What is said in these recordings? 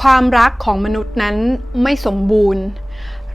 ความรักของมนุษย์นั้นไม่สมบูรณ์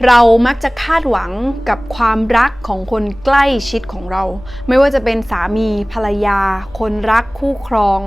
เรามักจะคาดหวังกับความรักของคนใกล้ชิดของเรา ไม่ว่าจะเป็นสามีภรรยา คนรักคู่ครอง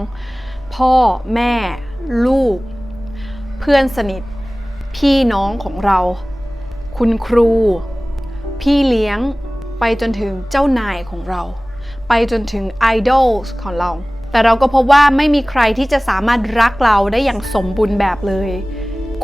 พ่อแม่ ลูก เพื่อนสนิท พี่น้องของเรา คุณครู พี่เลี้ยง ไปจนถึงเจ้านายของเรา ไปจนถึงไอดอลของเรา แต่เราก็พบว่าไม่มีใครที่จะสามารถรักเราได้อย่างสมบูรณ์แบบเลย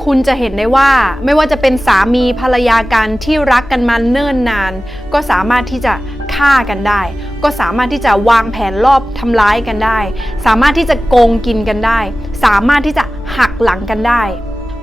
คุณจะเห็นได้ว่าไม่ว่าจะเป็นสามีภรรยากันที่รักกันมาเนิ่นนาน ก็สามารถที่จะฆ่ากันได้ ก็สามารถที่จะวางแผนรอบทำร้ายกันได้ สามารถที่จะโกงกินกันได้ สามารถที่จะหักหลังกันได้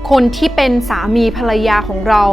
คนที่เป็นสามีภรรยาของเรา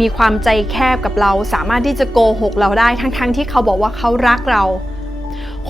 มีความใจแคบกับเรา สามารถที่จะโกหกเราได้ทั้งๆทที่เขาบอกว่าเขารักเรา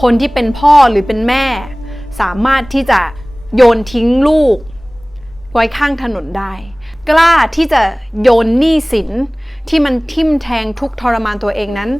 คนที่เป็นพ่อหรือเป็นแม่ สามารถที่จะโยนทิ้งลูก ไว้ข้างถนนได้ กล้าที่จะโยนหนี้สินที่มันทิ่มแทงทุกทรมานตัวเองนั้น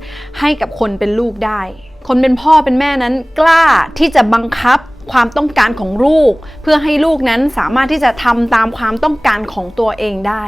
ให้กับคนเป็นลูกได้ คนเป็นพ่อเป็นแม่นั้น กล้าที่จะบังคับความต้องการของลูก เพื่อให้ลูกนั้นสามารถที่จะทำตามความต้องการของตัวเองได้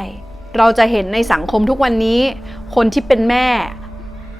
เราจะเห็นในสังคมทุกวันนี้ คนที่เป็นแม่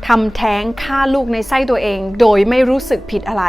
ทำแท้งฆ่าลูกในไส้ตัวเอง โดยไม่รู้สึกผิดอะไร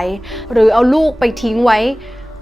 หรือเอาลูกไปทิ้งไว้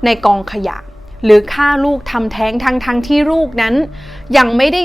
ในกองขยะ หรือฆ่าลูกทำแท้งทั้งทั้งที่ลูกนั้น ยังไม่ได้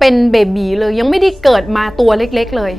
เป็นเบบีเลยยังไม่ได้เกิดมาตัวเล็กๆเลย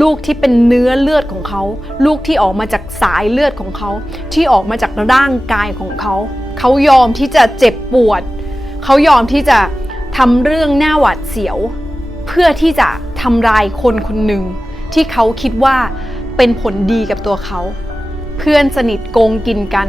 ลูกที่เป็นเนื้อเลือดของเขา ลูกที่ออกมาจากสายเลือดของเขา ที่ออกมาจากร่างกายของเขา เขายอมที่จะเจ็บปวด เขายอมที่จะทำเรื่องหน้าหวาดเสียว เพื่อที่จะทำลายคนคนหนึ่ง ที่เขาคิดว่าเป็นผลดีกับตัวเขา เพื่อนสนิทโกงกินกัน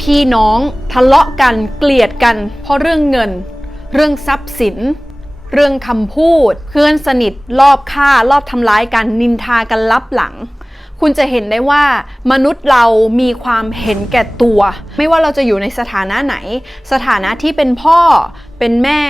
พี่น้องทะเลาะกันเกลียดกัน เพราะเรื่องเงิน เรื่องทรัพย์สิน เรื่องคำพูด เพื่อนสนิทรอบฆ่ารอบทำร้ายกันนินทากันลับหลังคุณจะเห็นได้ว่ามนุษย์เรามีความเห็นแก่ตัว ไม่ว่าเราจะอยู่ในสถานะไหน สถานะที่เป็นพ่อ เป็นแม่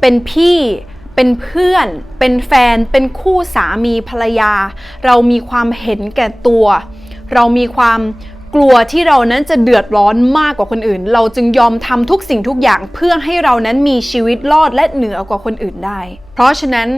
เป็นพี่ เป็นเพื่อน เป็นแฟน เป็นคู่สามีภรรยา เรามีความเห็นแก่ตัว เรามีความกลัวที่เรานั้นจะเดือดร้อนมากกว่าคนอื่น เราจึงยอมทำทุกสิ่งทุกอย่างเพื่อให้เรานั้นมีชีวิตรอดและเหนือกว่าคนอื่นได้ เพราะฉะนั้น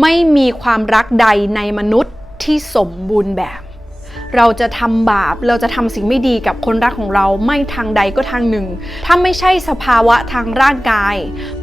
ไม่มีความรักใดในมนุษย์ที่สมบูรณ์แบบ เราจะทำบาป เราจะทำสิ่งไม่ดีกับคนรักของเราไม่ทางใดก็ทางหนึ่ง ถ้าไม่ใช่สภาวะทางร่างกาย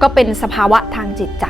ก็เป็นสภาวะทางจิตใจ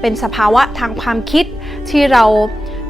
เป็นสภาวะทางความคิดที่เรา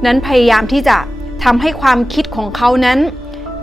นั้นพยายามที่จะทำให้ความคิดของเขานั้น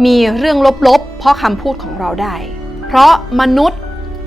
มีเรื่องลบๆ เพราะคำพูดของเราได้ เพราะมนุษย์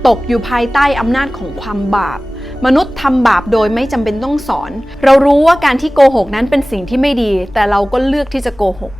ตกอยู่ภายใต้อำนาจของความบาป มนุษย์ทำบาปโดยไม่จำเป็นต้องสอน เรารู้ว่าการที่โกหกนั้นเป็นสิ่งที่ไม่ดี แต่เราก็เลือกที่จะโกหก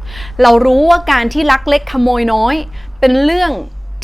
เรารู้ว่าการที่ลักเล็กขโมยน้อย เป็นเรื่อง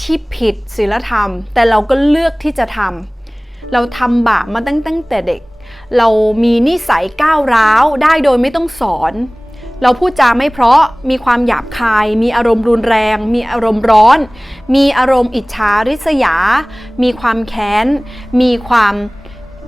ที่ผิดศีลธรรม แต่เราก็เลือกที่จะทำเราทำบาปมาตั้งตั้งแต่เด็ก เรามีนิสัยก้าวร้าวได้โดยไม่ต้องสอน เราพูดจาไม่เพราะมีความหยาบคาย มีอารมณ์รุนแรง มีอารมณ์ร้อน มีอารมณ์อิจฉาริษยา มีความแค้น มีความ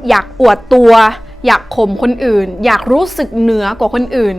อยากอวดตัว อยากข่มคนอื่น อยากรู้สึกเหนือกว่าคนอื่น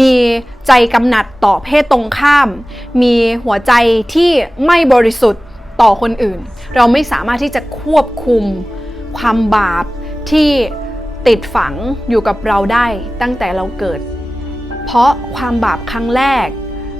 มีใจกำหนัดต่อเพศตรงข้าม มีหัวใจที่ไม่บริสุทธิ์ต่อคนอื่น เราไม่สามารถที่จะควบคุมความบาป ที่ติดฝังอยู่กับเราได้ตั้งแต่เราเกิด เพราะความบาปครั้งแรก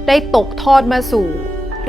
ได้ตกทอดมาสู่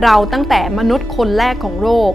เราตั้งแต่มนุษย์คนแรกของโลก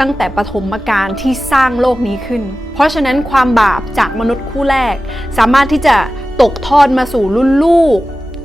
ตั้งแต่ปฐมกาลที่สร้างโลกนี้ขึ้น เพราะฉะนั้นความบาปจากมนุษย์คู่แรก สามารถที่จะตกทอดมาสู่รุ่นลูก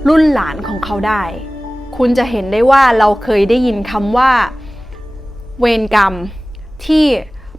รุ่นหลานของเขาได้ คุณจะเห็นได้ว่าเราเคยได้ยินคำว่า เวรกรรมที่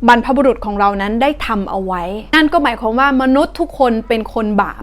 บรรพบุรุษของเรานั้นได้ทำเอาไว้ นั่นก็หมายความว่ามนุษย์ทุกคนเป็นคนบาป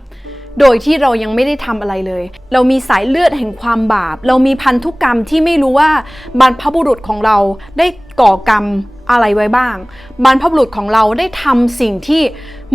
โดยที่เรายังไม่ได้ทำอะไรเลย เรามีสายเลือดแห่งความบาป เรามีพันธุกรรมที่ไม่รู้ว่าบรรพบุรุษของเราได้ก่อกรรมอะไรไว้บ้าง บรรพบุรุษของเราได้ทำสิ่งที่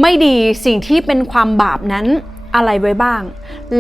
ไม่ดี สิ่งที่เป็นความบาปนั้นอะไรไว้บ้าง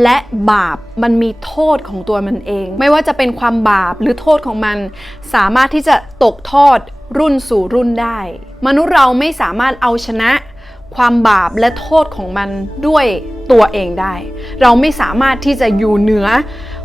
และบาปมันมีโทษของตัวมันเอง ไม่ว่าจะเป็นความบาปหรือโทษของมัน สามารถที่จะตกทอด รุ่นสู่รุ่นได้ มนุษย์เราไม่สามารถเอาชนะ ความบาปและโทษของมันด้วยตัวเองได้ เราไม่สามารถที่จะอยู่เหนือ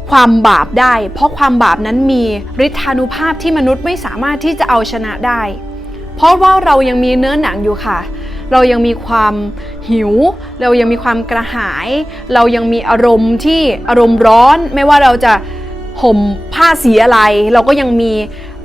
ความบาปได้ เพราะความบาปนั้นมีฤทธานุภาพที่มนุษย์ไม่สามารถที่จะเอาชนะได้ เพเพราะว่าเรายังมีเนื้อหนังอยู่ค่ะ เรายังมีความหิว เรายังมีความกระหาย เรายังมีอารมณ์ที่อารมณ์ร้อน ไม่ว่าเราจะห่มผ้าสีอะไร เราก็ยังมี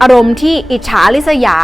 อารมณ์ที่อิจฉาริษยา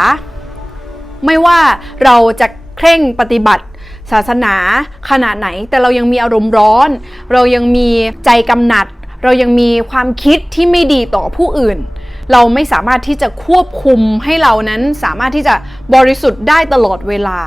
ไม่ว่าเราจะเคร่งปฏิบัติศาสนาขนาดไหน แต่เรายังมีอารมณ์ร้อน เรายังมีใจกำหนัด เรายังมีความคิดที่ไม่ดีต่อผู้อื่น เราไม่สามารถที่จะควบคุมให้เรานั้นสามารถที่จะบริสุทธิ์ได้ตลอดเวลา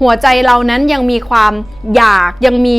หัวใจเรานั้นยังมีความอยากยังมี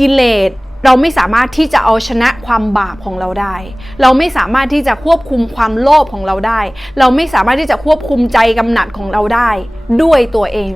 กิเลส เราไม่สามารถที่จะเอาชนะความบาปของเราได้ เราไม่สามารถที่จะควบคุมความโลภของเราได้ เราไม่สามารถที่จะควบคุมใจกำหนัดของเราได้ ด้วยตัวเอง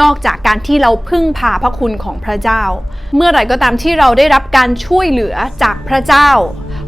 นอกจากการที่เราพึ่งพาพระคุณของพระเจ้า เมื่อไหร่ก็ตามที่เราได้รับการช่วยเหลือจากพระเจ้า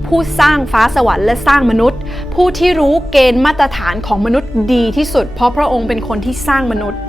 ผู้สร้างฟ้าสวรรค์และสร้างมนุษย์ ผู้ที่รู้เกณฑ์มาตรฐานของมนุษย์ดีที่สุด เพราะพระองค์เป็นคนที่สร้างมนุษย์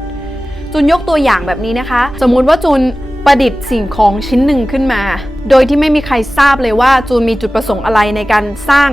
จูนยกตัวอย่างแบบนี้นะคะ สมมุติว่าจูน ประดิษฐ์สิ่งของชิ้นหนึ่งขึ้นมา โดยที่ไม่มีใครทราบเลยว่าจูนมีจุดประสงค์อะไรในการสร้าง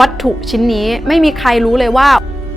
วัตถุชิ้นนี้ ไม่มีใครรู้เลยว่า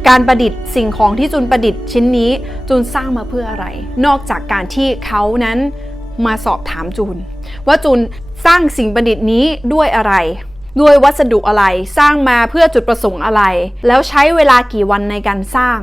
การประดิษฐ์สิ่งของที่จูนประดิษฐ์ชิ้นนี้ จูนสร้างมาเพื่ออะไร นอกจากการที่เขานั้นมาสอบถามจูน ว่าจูนสร้างสิ่งประดิษฐ์นี้ด้วยอะไรด้วยวัสดุอะไรสร้างมาเพื่อจุดประสงค์อะไร แล้วใช้เวลากี่วันในการสร้าง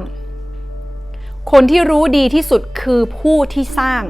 คนที่รู้ดีที่สุดคือผู้ที่สร้าง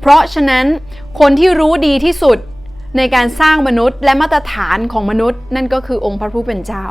เพราะฉะนั้นคนที่รู้ดีที่สุดในการสร้างมนุษย์และมาตรฐานของมนุษย์ นั่นก็คือองค์พระผู้เป็นเจ้า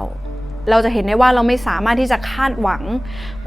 เราจะเห็นได้ว่าเราไม่สามารถที่จะคาดหวัง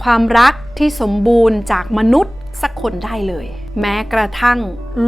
ความรักที่สมบูรณ์จากมนุษย์สักคนได้เลย แม้กระทั่ง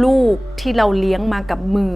ลูกที่เราเลี้ยงมากับมือ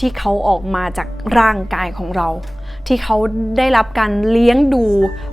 ที่เขาออกมาจากร่างกายของเรา ที่เขาได้รับการเลี้ยงดู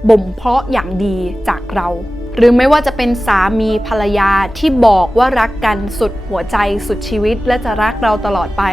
บ่มเพาะอย่างดีจากเรา หรือไม่ว่าจะเป็นสามีภรรยาที่บอกว่ารักกันสุดหัวใจสุดชีวิตและจะรักเราตลอดไป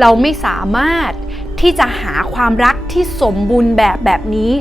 เราไม่สามารถที่จะหาความรักที่สมบูรณ์แบบแบบนี้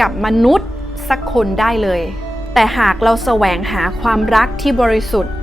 กับมนุษย์สักคนได้เลย แต่หากเราแสวงหาความรักที่บริสุทธิ์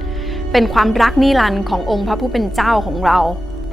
เป็นความรักนิรันดร์ขององค์พระผู้เป็นเจ้าของเรา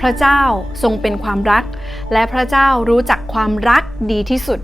พระเจ้าทรงเป็นความรัก และพระเจ้ารู้จักความรักดีที่สุด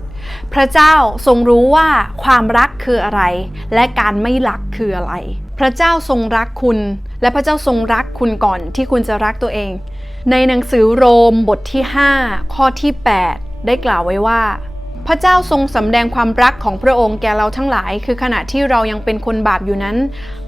พระเจ้าทรงรู้ว่าความรักคืออะไร และการไม่รักคืออะไร พระเจ้าทรงรักคุณ และพระเจ้าทรงรักคุณก่อนที่คุณจะรักตัวเอง ในหนังสือโรมบทที่ 5 ข้อที่ 8 ได้กล่าวไว้ว่า พระเจ้าทรงสำแดงความรักของพระองค์แก่เราทั้งหลาย คือขณะที่เรายังเป็นคนบาปอยู่นั้น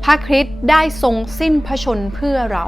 พระคริสต์ได้ทรงสิ้นพระชนเพื่อเรา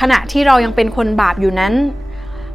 ขณะที่เรายังเป็นคนบาปอยู่นั้น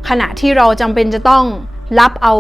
ขณะที่เราจำเป็นจะต้อง รับเอา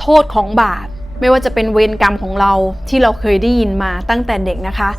โทษของบาปไม่ว่าจะเป็นเวรกรรมของเราที่เราเคยได้ยินมาตั้งแต่เด็กนะคะ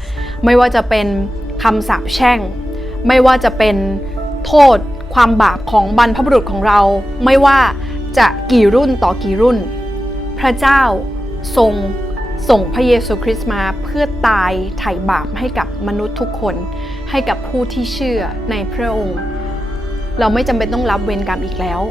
ไม่ว่าจะเป็นคำสาปแช่ง ไม่ว่าจะเป็นโทษความบาปของบรรพบุรุษของเรา ไม่ว่าจะกี่รุ่นต่อกี่รุ่น พระเจ้าทรงส่งพระเยซูคริสต์มาเพื่อตายไถ่บาปให้กับมนุษย์ทุกคน ให้กับผู้ที่เชื่อในพระองค์ เราไม่จำเป็นต้องรับเวรกรรมอีกแล้ว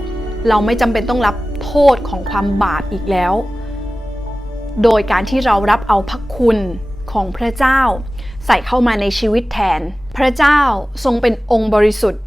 เราไม่จำเป็นต้องรับโทษของความบาปอีกแล้ว โดยการที่เรารับเอาพระคุณของพระเจ้า ใส่เข้ามาในชีวิตแทน พระเจ้าทรงเป็นองค์บริสุทธิ์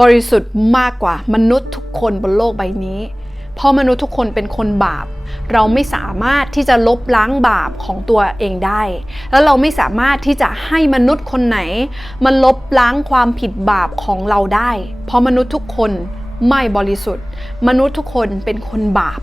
บริสุทธิ์มากกว่ามนุษย์ทุกคนบนโลกใบนี้ เพราะมนุษย์ทุกคนเป็นคนบาป เราไม่สามารถที่จะลบล้างบาปของตัวเองได้ แล้วเราไม่สามารถที่จะให้มนุษย์คนไหน มันลบล้างความผิดบาปของเราได้ เพราะมนุษย์ทุกคน ไม่บริสุทธิ์ มนุษย์ทุกคนเป็นคนบาป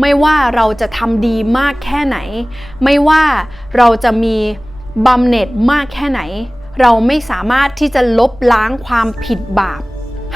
ไม่ว่าเราจะทำดีมากแค่ไหน ไม่ว่าเราจะมีบำเหน็จมากแค่ไหน เราไม่สามารถที่จะลบล้างความผิดบาป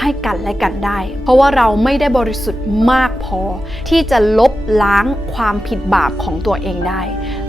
ให้กันและกันได้ เพราะว่าเราไม่ได้บริสุทธิ์มากพอ ที่จะลบล้างความผิดบาปของตัวเองได้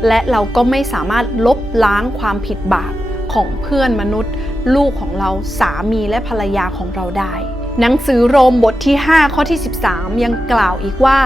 และเราก็ไม่สามารถลบล้างความผิดบาปของเพื่อนมนุษย์ ลูกของเราสามีและภรรยาของเราได้ หนังสือโรมบทที่ 5 ข้อที่ 13 ยังกล่าวอีกว่า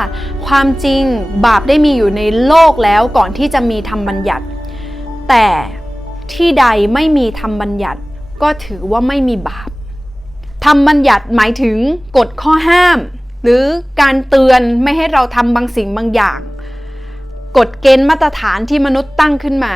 ความจริงบาปได้มีอยู่ในโลกแล้วก่อนที่จะมีธรรมบัญญัติ แต่ที่ใดไม่มีธรรมบัญญัติก็ถือว่าไม่มีบาป ธรรมบัญญัติหมายถึงกฎข้อห้าม หรือการเตือนไม่ให้เราทำบางสิ่งบางอย่าง กฎเกณฑ์มาตรฐานที่มนุษย์ตั้งขึ้นมา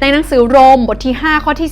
ในหนังสือโรมบทที่ 5 ข้อที่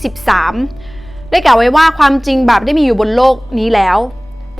13 ได้กล่าวไว้ว่าความจริงบาปได้มีอยู่บนโลกนี้แล้ว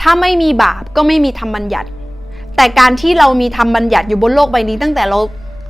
ถ้าไม่มีบาปก็ไม่มีธรรมบัญญัติ แต่การที่เรามีธรรมบัญญัติอยู่บนโลกใบนี้ ตั้งแต่เรา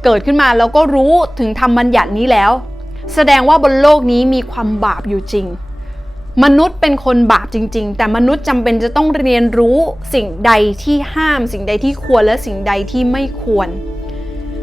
เกิดขึ้นมาเราก็รู้ถึงธรรมบัญญัตินี้แล้ว แสดงว่าบนโลกนี้มีความบาปอยู่จริง มนุษย์เป็นคนบาปจริง ๆ แต่มนุษย์จำเป็นจะต้องเรียนรู้สิ่งใดที่ห้าม สิ่งใดที่ควรและสิ่งใดที่ไม่ควร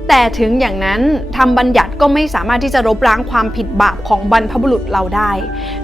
แต่ถึงอย่างนั้นทำบัญญัติก็ไม่สามารถที่จะลบล้างความผิดบาปของบรรพบุรุษเราได้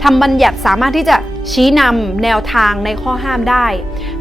ทำบัญญัติสามารถที่จะชี้นำแนวทางในข้อห้ามได้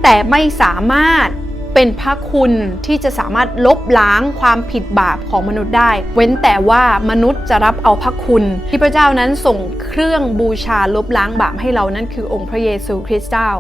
แต่ไม่สามารถเป็นพระคุณที่จะสามารถลบล้างความผิดบาปของมนุษย์ได้ เว้นแต่ว่ามนุษย์จะรับเอาพระคุณ ที่พระเจ้านั้นส่งเครื่องบูชาลบล้างบาปให้เรานั่นคือองค์พระเยซูคริสต์เจ้า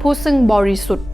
ผู้ซึ่งบริสุทธิ์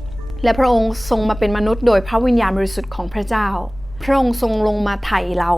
และพระองค์ทรงมาเป็นมนุษย์โดยพระวิญญาณบริสุทธิ์ของพระเจ้า พระองค์ทรงลงมาไถ่เรา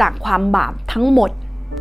จากความบาปทั้งหมด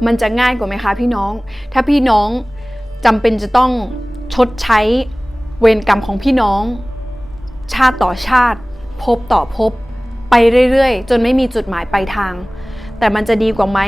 มันจะง่ายกว่าไหมคะพี่น้อง ถ้าพี่น้องจำเป็นจะต้องชดใช้เวรกรรมของพี่น้อง ชาติต่อชาติ พบต่อพบ ไปเรื่อยๆ จนไม่มีจุดหมายปลายทาง แต่มันจะดีกว่าไหม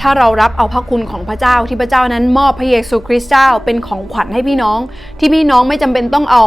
ถ้าเรารับเอาพระคุณของพระเจ้าที่พระเจ้านั้นมอบพระเยซูคริสต์เจ้าเป็นของขวัญให้พี่น้อง ที่พี่น้องไม่จำเป็นต้องเอา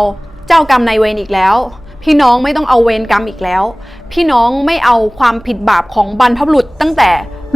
เจ้ากรรมนายเวรอีกแล้ว พี่น้องไม่ต้องเอาเวรกรรมอีกแล้ว พี่น้องไม่เอาความผิดบาปของบรรพบุรุษตั้งแต่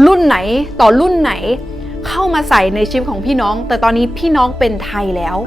รุ่นไหนต่อรุ่นไหน เข้ามาใส่ในชีวิตของพี่น้อง แต่ตอนนี้พี่น้องเป็นไทยแล้ว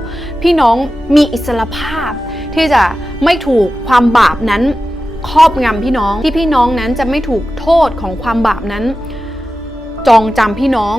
พี่น้องมีอิสรภาพ ที่จะไม่ถูกความบาปนั้นครอบงำพี่น้องที่พี่น้องนั้นจะไม่ถูกโทษของความบาปนั้น จองจำพี่น้อง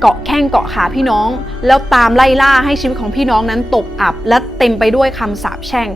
เกาะแข้งเกาะขาพี่น้อง แล้วตามไล่ล่าให้ชีวิตของพี่น้องนั้นตกอับ และเต็มไปด้วยคำสาปแช่ง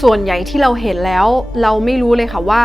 ส่วนใหญ่ที่เราเห็นแล้ว เราไม่รู้เลยค่ะว่า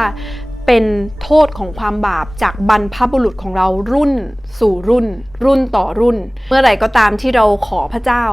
เป็นโทษของความบาปจากบรรพบุรุษของเรารุ่น สู่รุ่น รุ่นต่อรุ่น เมื่อไหร่ก็ตามที่เราขอพระเจ้า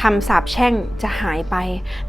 คำสาปแช่งจะหายไป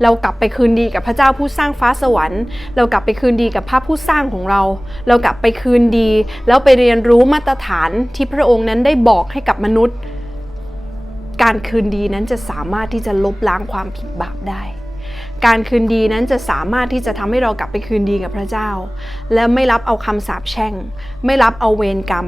เรากลับไปคืนดีกับพระเจ้าผู้สร้างฟ้าสวรรค์ เรากลับไปคืนดีกับพระผู้สร้างของเรา เรากลับไปคืนดี แล้วไปเรียนรู้มาตรฐานที่พระองค์นั้นได้บอกให้กับมนุษย์ การคืนดีนั้นจะสามารถที่จะลบล้างความผิดบาปได้ การคืนดีนั้นจะสามารถที่จะทำให้เรากลับไปคืนดีกับพระเจ้า และไม่รับเอาคำสาปแช่ง ไม่รับเอาเวรกรรม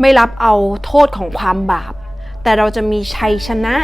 ไม่รับเอาโทษของความบาป แต่เราจะมีชัยชนะ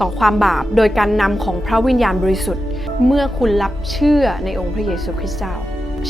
ต่อความบาปโดยการนำของพระวิญญาณบริสุทธิ์ เมื่อคุณรับเชื่อในองค์พระเยซูคริสต์เจ้า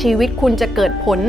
ชีวิตคุณจะเกิดผล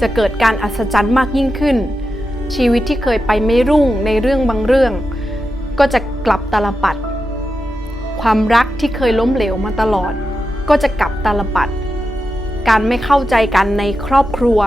จะเกิดการอัศจรรย์มากยิ่งขึ้น ชีวิตที่เคยไปไม่รุ่งในเรื่องบางเรื่อง ก็จะกลับตาลปัด ความรักที่เคยล้มเหลวมาตลอด ก็จะกลับตาลปัด การไม่เข้าใจกันในครอบครัว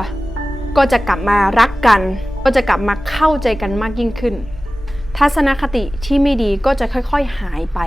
ก็จะกลับมารักกัน ก็จะกลับมาเข้าใจกันมากยิ่งขึ้น ทัศนคติที่ไม่ดีก็จะค่อยๆหายไป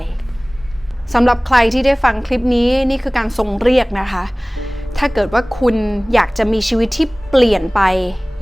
สำหรับใครที่ได้ฟังคลิปนี้นี่คือการทรงเรียกนะคะ ถ้าเกิดว่าคุณอยากจะมีชีวิตที่เปลี่ยนไป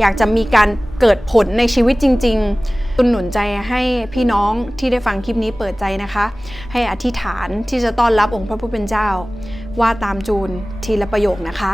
อยากจะมีการเกิดผลในชีวิตจริงๆคุณหนุนใจให้พี่น้องที่ได้ฟังคลิปนี้เปิดใจนะคะ ให้อธิษฐานที่จะต้อนรับองค์พระผู้เป็นเจ้า ว่าตามจูนทีละประโยคนะคะ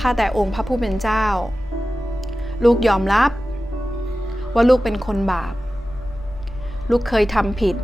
ข้าแต่องค์พระผู้เป็นเจ้า ลูกยอมรับ ว่าลูกเป็นคนบาป ลูกเคยทำผิด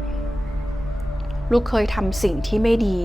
ลูกเคยทำสิ่งที่ไม่ดี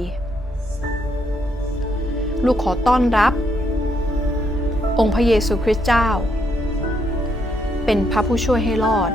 ลูกขอต้อนรับ องค์พระเยซูคริสต์เจ้า เป็นพระผู้ช่วยให้รอด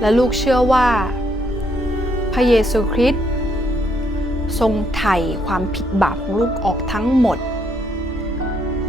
และลูกเชื่อว่า พระเยซูคริสต์ทรงไถ่ความผิดบาปของลูกออกทั้งหมด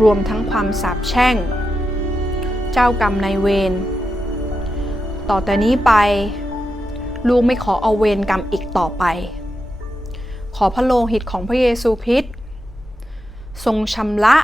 รวมทั้งความสาปแช่ง เจ้ากรรมนายเวร ต่อแต่นี้ไป ลูกไม่ขอเอาเวรกรรมอีกต่อไป ขอพระโลหิตของพระเยซูคริสต์ ทรงชำระ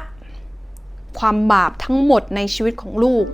ความบาปทั้งหมดในชีวิตของลูก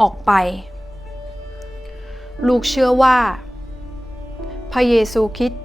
ออกไป ลูกเชื่อว่า พระเยซูคริสต์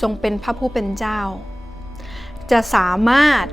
ทรงเป็นพระผู้เป็นเจ้า จะสามารถ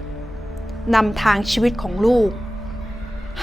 นำทางชีวิตของลูก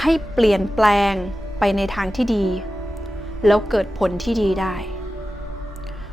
ให้เปลี่ยนแปลงไปในทางที่ดี แล้วเกิดผลที่ดีได้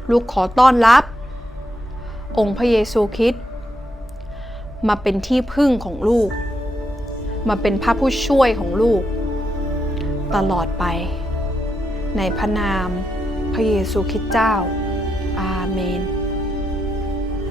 ลูกขอต้อนรับ องค์พระเยซูคริสต์ มาเป็นที่พึ่งของลูก มาเป็นพระผู้ช่วยของลูก ตลอดไป ในพระนามพระเยซูคริสต์เจ้า อาเมน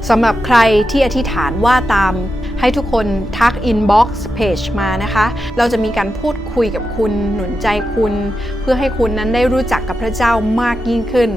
สำหรับใครที่อธิษฐานว่าตามให้ทุกคนทักอินบ็อกซ์เพจมานะคะ เราจะมีการพูดคุยกับคุณหนุนใจคุณ เพื่อให้คุณนั้นได้รู้จักกับพระเจ้ามากยิ่งขึ้น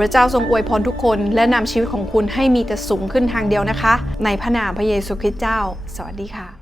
พระเจ้าทรงอวยพรทุกคน และนำชีวิตของคุณให้มีแต่สูงขึ้นทางเดียวนะคะ ในพระนามพระเยซูคริสต์เจ้า สวัสดีค่ะ